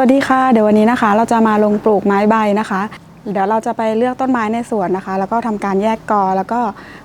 วัสดีค่ะ เดี๋ยววันนี้นะคะ เราจะมาลงปลูกไม้ใบนะคะ เดี๋ยวเราจะไปเลือกต้นไม้ในสวนนะคะ แล้วก็ทำการแยกกอ แล้วก็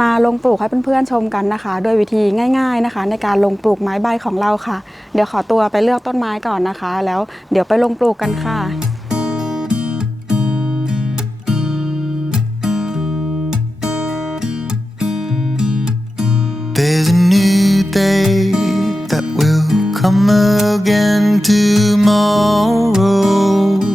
มาลงปลูกให้เพื่อนๆชมกันนะคะ โดยวิธีง่ายๆนะคะ ในการลงปลูกไม้ใบของเราค่ะ เดี๋ยวขอตัวไปเลือกต้นไม้ก่อนนะคะ แล้วเดี๋ยวไปลงปลูกกันค่ะ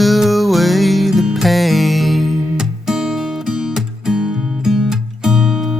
away the pain.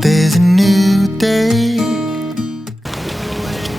There's a new day.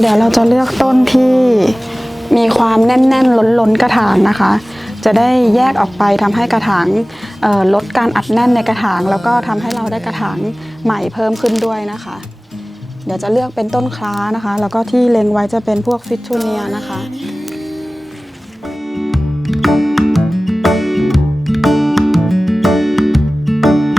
เดี๋ยวเราจะเลือกต้นที่มีความแน่น ๆ ล้นๆกระถางนะคะ จะได้แยกออกไปทำให้กระถางเอ่อลดการอัดแน่นในกระถาง แล้วก็ทำให้เราได้กระถางใหม่เพิ่มขึ้นด้วยนะคะ เดี๋ยวจะเลือกเป็นต้นคล้านะคะ แล้วก็ที่เล็งไว้จะเป็นพวกฟิชชูเนียนะคะ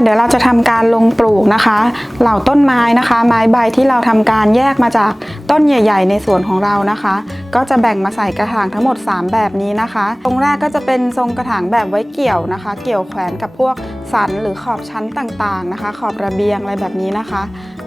เดี๋ยวเราจะทำการลงปลูกนะคะ เหล่าต้นไม้นะคะ ไม้ใบที่เราทำการแยกมาจากต้นใหญ่ ๆ ในสวนของเรานะคะ ก็จะแบ่งมาใส่กระถางทั้งหมด 3 แบบนี้นะคะตรงแรกก็จะเป็นทรงกระถางแบบไว้เกี่ยวนะคะ เกี่ยวแขวนกับพวกสันหรือขอบชั้นต่างๆนะคะ ขอบระเบียงอะไรแบบนี้นะคะ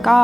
ก็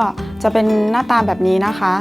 จะเป็นหน้าตาแบบนี้นะคะ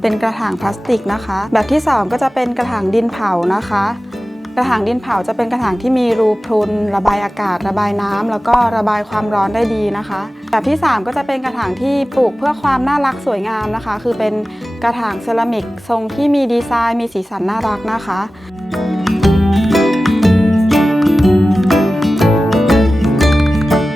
เป็นกระถางพลาสติกนะคะ แบบที่สองก็จะเป็นกระถางดินเผานะคะ กระถางดินเผาจะเป็นกระถางที่มีรูพรุน ระบายอากาศ ระบายน้ำแล้วก็ระบายความร้อนได้ดีนะคะ แบบที่ 3 ก็จะเป็นกระถางที่ปลูกเพื่อความน่ารักสวยงามนะคะ คือเป็นกระถางเซรามิกทรงที่มีดีไซน์ มีสีสันน่ารักนะคะ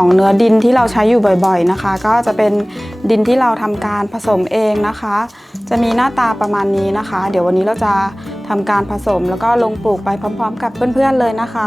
ของเนื้อดินที่เราใช้อยู่บ่อยๆนะคะ ก็จะเป็นดินที่เราทำการผสมเองนะคะ จะมีหน้าตาประมาณนี้นะคะ เดี๋ยววันนี้เราจะทำการผสมแล้วก็ลงปลูกไปพร้อม ๆ กับเพื่อนๆเลยนะคะ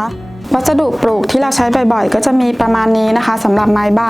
วัสดุปลูกที่เราใช้บ่อยๆ ก็จะมีประมาณนี้นะคะสำหรับไม้ใบ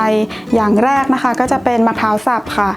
อย่างแรกนะคะ ก็จะเป็นมะพร้าวสับค่ะ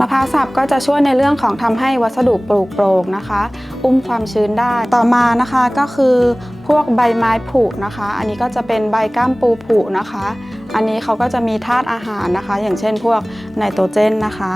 มะพร้าวสับก็จะช่วยในเรื่องของทำให้วัสดุปลูกโปร่งนะคะ อุ้มความชื้นได้ ต่อมานะคะก็คือพวกใบไม้ผุนะคะ อันนี้ก็จะเป็นใบก้ามปูผุนะคะ อันนี้เขาก็จะมีธาตุอาหารนะคะ อย่างเช่นพวกไนโตรเจนนะคะ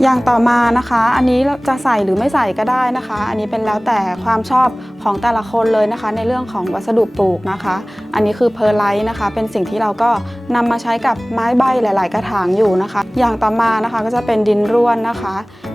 อย่างต่อมานะคะ อันนี้จะใส่หรือไม่ใส่ก็ได้นะคะ อันนี้เป็นแล้วแต่ความชอบของแต่ละคนเลยนะคะ ในเรื่องของวัสดุปลูกนะคะ อันนี้คือเพอร์ไลท์นะคะ เป็นสิ่งที่เราก็นำมาใช้กับไม้ใบหลาย ๆ กระถางอยู่นะคะ อย่างต่อมานะคะก็จะเป็นดินร่วนนะคะ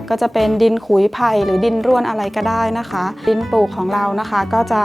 ก็จะเป็นดินขุยไผ่หรือดินร่วนอะไรก็ได้นะคะ ดินปลูกของเรานะคะ ก็จะ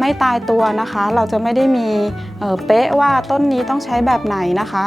ไม่ตายตัวนะคะ เราจะไม่ได้มีเออเป๊ะว่าต้นนี้ต้องใช้แบบไหนนะคะ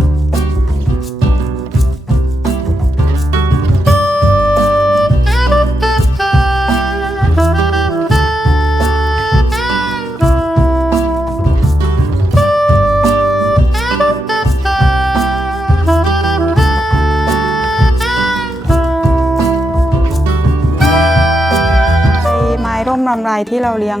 ร่มรำไรที่เราเลี้ยง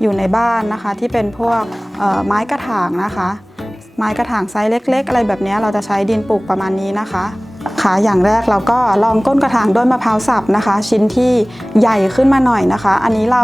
อยู่ในบ้านนะคะ ที่เป็นพวกไม้กระถางนะคะ ไม้กระถางไซส์เล็ก ๆ อะไรแบบนี้เราจะใช้ดินปลูกประมาณนี้นะคะค่ะอย่างแรกเราก็ลองก้นกระถางด้วยมะพร้าวสับนะคะ ชิ้นที่ใหญ่ขึ้นมาหน่อยนะคะ อันนี้เรา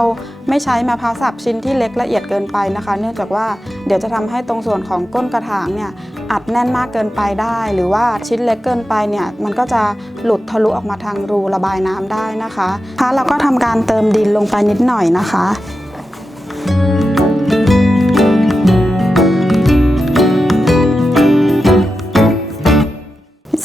ไม่ใช้มะพร้าวสับชิ้นที่เล็กละเอียดเกินไปนะคะ เนื่องจากว่าเดี๋ยวจะทำให้ตรงส่วนของก้นกระถางเนี่ย อัดแน่นมากเกินไปได้ หรือว่าชิ้นเล็กเกินไปเนี่ยมันก็จะหลุดทะลุออกมาทางรูระบายน้ำได้นะคะคะเราก็ทำการเติมดินลงไปนิดหน่อยนะคะ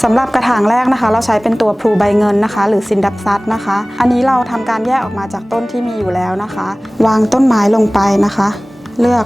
สำหรับกระถางแรกนะคะ เราใช้เป็นตัวพลูใบเงินนะคะ หรือซินดับซัตนะคะ อันนี้เราทำการแยกออกมาจากต้นที่มีอยู่แล้วนะคะ วางต้นไม้ลงไปนะคะ เลือก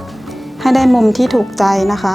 ให้ได้มุมที่ถูกใจนะคะ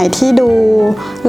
นไหนที่ดู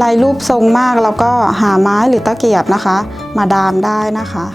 ลายรูปทรงมากเราก็หาไม้หรือตะเกียบนะคะ มาดามได้นะคะ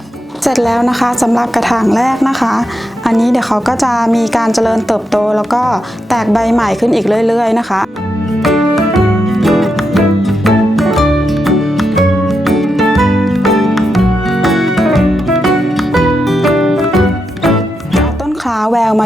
เสร็จแล้วนะคะสำหรับกระถางแรกนะคะ อันนี้เดี๋ยวเขาก็จะมีการเจริญเติบโต แล้วก็แตกใบใหม่ขึ้นอีกเรื่อย ๆ นะคะ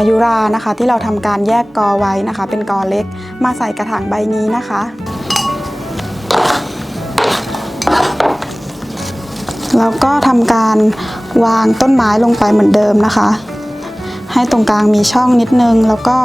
ายุรานะคะ ที่เราทำการแยกกอไว้นะคะ เป็นกอเล็กมาใส่กระถางใบนี้นะคะ แล้วก็ทำการวางต้นไม้ลงไปเหมือนเดิมนะคะ ให้ตรงกลางมีช่องนิดนึง แล้วก็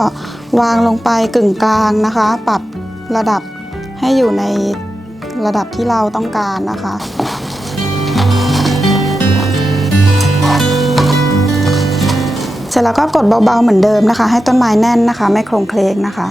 วางลงไปกึ่งกลางนะคะ ปรับระดับให้อยู่ในระดับที่เราต้องการนะคะ ร็จแล้วก็กดเบาๆเหมือนเดิมนะคะ ให้ต้นไม้แน่นนะคะ ไม่โครงเคลงนะคะ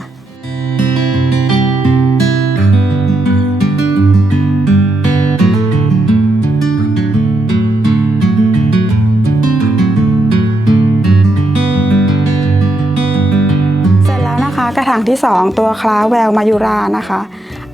เสร็จแล้วนะคะกระถางที่ 2 ตัวคล้าแววมายุรานะคะ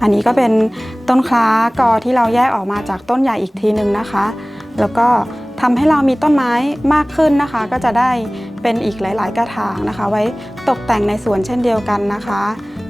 อันนี้ก็เป็นต้นคล้ากอที่เราแยกออกมาจากต้นใหญ่อีกทีหนึ่งนะคะ แล้วก็ทำให้เรามีต้นไม้มากขึ้นนะคะ ก็จะได้ เป็นอีกหลาย ๆ กระถางนะคะ ไว้ตกแต่งในสวนเช่นเดียวกันนะคะ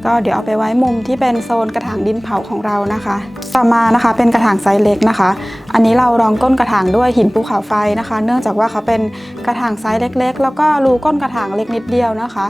ก็เดี๋ยวเอาไปไว้มุมที่เป็นโซนกระถางดินเผาของเรานะคะ ต่อมานะคะเป็นกระถางไซส์เล็กนะคะ อันนี้เรารองก้นกระถางด้วยหินภูเขาไฟนะคะ เนื่องจากว่าเขาเป็นกระถางไซส์เล็ก ๆ แล้วก็รูก้นกระถางเล็กนิดเดียวนะคะ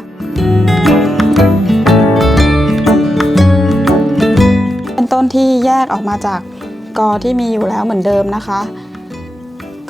เป็นต้นที่แยกออกมาจากกอที่มีอยู่แล้วเหมือนเดิมนะคะ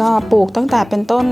ก็ปลูกตั้งแต่เป็นต้น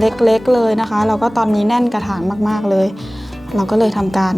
เล็กๆเลยนะคะ เราก็ตอนนี้แน่นกระถางมากๆเลย เราก็เลยทำการ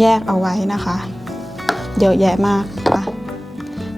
แยกเอาไว้นะคะ เยอะแยะมากค่ะ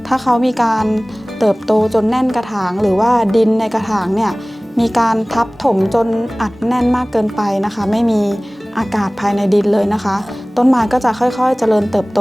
ถ้าเขามีการเติบโตจนแน่นกระถางหรือว่าดินในกระถางเนี่ยมีการทับถมจนอัดแน่นมากเกินไปนะคะ ไม่มีอากาศภายในดินเลยนะคะ ต้นไม้ก็จะค่อยๆ เจริญเติบโต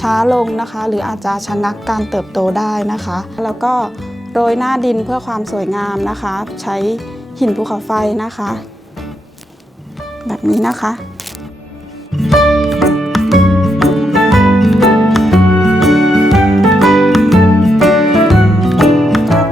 ช้าลงนะคะ หรืออาจจะชะงักการเติบโตได้นะคะ แล้วก็โรยหน้าดินเพื่อความสวยงามนะคะ ใช้ หินภูเขาไฟนะคะ แบบนี้นะคะ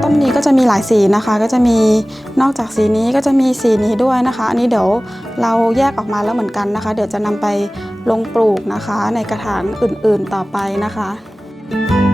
ต้นนี้ก็จะมีหลายสีนะคะก็จะมีนอกจากสีนี้ก็จะมีสีนี้ด้วยนะคะ อันนี้เดี๋ยวเราแยกออกมาแล้วเหมือนกันนะคะ เดี๋ยวจะนำไปลงปลูกนะคะ ในกระถางอื่นๆต่อไปนะคะ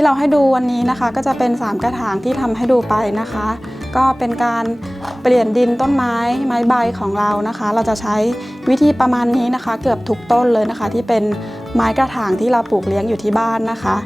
ที่เราให้ดูวันนี้นะคะ ก็จะเป็น 3 กระถางที่ทำให้ดูไปนะคะ ก็เป็นการเปลี่ยนดินต้นไม้ไม้ใบของเรานะคะ เราจะใช้วิธีประมาณนี้นะคะ เกือบทุกต้นเลยนะคะ ที่เป็นไม้กระถางที่เราปลูกเลี้ยงอยู่ที่บ้านนะคะ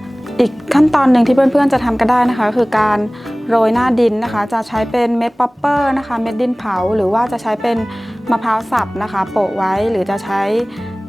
อีกขั้นตอนหนึ่งที่เพื่อนๆจะทำก็ได้นะคะ คือการโรยหน้าดินนะคะ จะใช้เป็นเม็ดป๊อปเปอร์นะคะเม็ดดินเผา หรือว่าจะใช้เป็นมะพร้าวสับนะคะ โปะไว้หรือจะใช้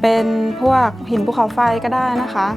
เป็นพวกหินภูเขาไฟก็ได้นะคะ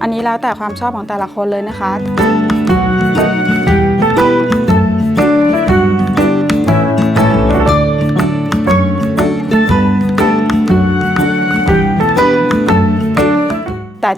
อันนี้แล้วแต่ความชอบของแต่ละคนเลยนะคะ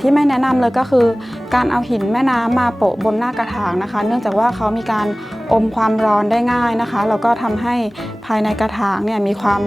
ที่ไม่แนะนำเลยก็คือ การเอาหินแม่น้ำมาโปะบนหน้ากระถางนะคะ เนื่องจากว่าเขามีการอมความร้อนได้ง่ายนะคะแล้วก็ทำให้ภายในกระถางเนี่ยมีความ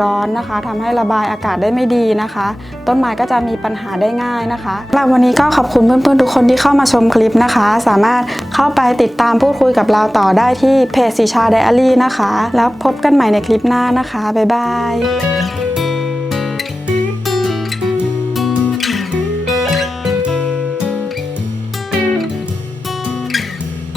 ร้อนนะคะทำให้ระบายอากาศได้ไม่ดีนะคะ ต้นไม้ก็จะมีปัญหาได้ง่ายนะคะสำหรับวันนี้ก็ขอบคุณเพื่อนๆทุกคนที่เข้ามาชมคลิปนะคะ สามารถเข้าไปติดตามพูดคุยกับเราต่อได้ที่เพจสีชาไดอารี่นะคะ แล้วพบกันใหม่ในคลิปหน้านะคะบ๊ายบาย